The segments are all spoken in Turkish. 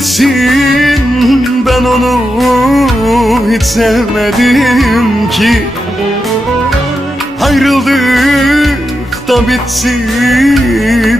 bilsin ben onu hiç sevmedim ki. Ayrıldık da bitsi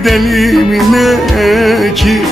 delimine ki.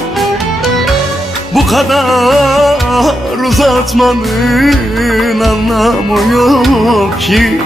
Bu kadar uzatmanın anlamı yok ki.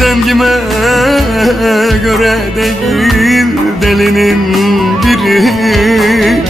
Dengime göre değil delinin biri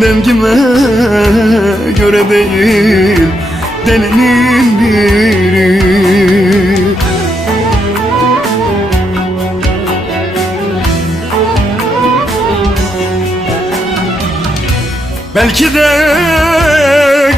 Dengime göre değil delinin biri. Belki de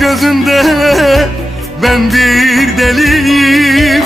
gözünde ben bir deliyim.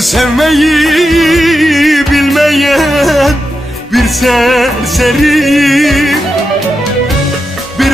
Sevmeyi bilmeyen bir serseriyim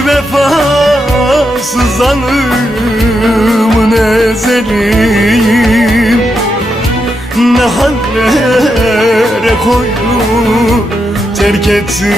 Vefasız zalımın ezeriyim Ne hallere koydu terk etti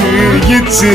gitti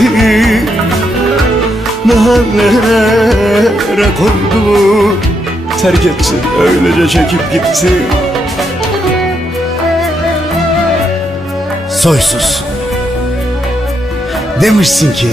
Ne hallere koydu terk etti öylece çekip gitti Soysuz. Demişsin ki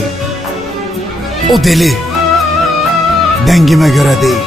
o deli dengime göre değil.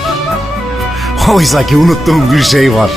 Oysa ki unuttuğum bir şey var.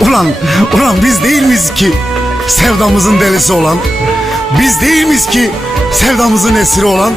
Ulan, ulan biz değil miyiz ki sevdamızın delisi olan? Biz değil miyiz ki sevdamızın esiri olan?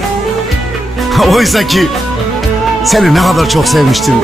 Oysa ki seni ne kadar çok sevmiştim.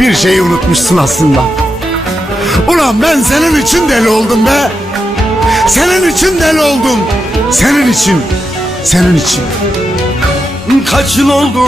Bir şeyi unutmuşsun aslında. Ulan ben senin için deli oldum be. Senin için deli oldum. Senin için. Senin için. Kaç yıl oldu?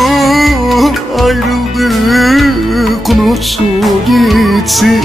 Ayrıldık. Unuttu gitti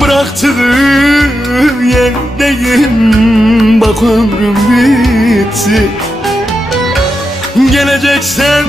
Bıraktığı yerdeyim. Bak ömrüm bitti Geleceksen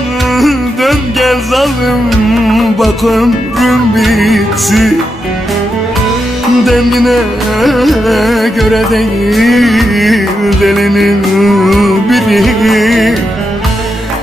dön gel zalim. Bak ömrüm bitti Dengine göre değil delinin biri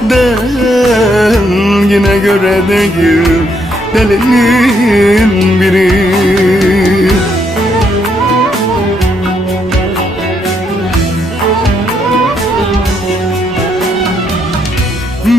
Dengine göre değil delinin biri.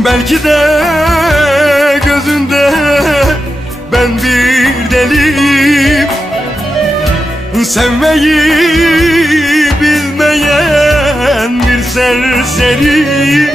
Belki de gözünde ben bir deliyim Sevmeyi serseri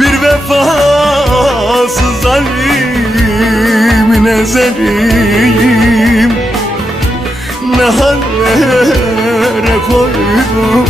Bir vefasız zalimin ezeriyim Ne hallere koydu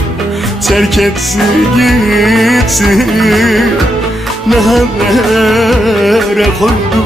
terk etti gitti Ne hallere koydu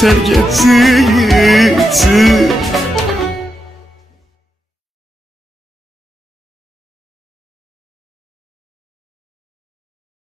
terk etti gitti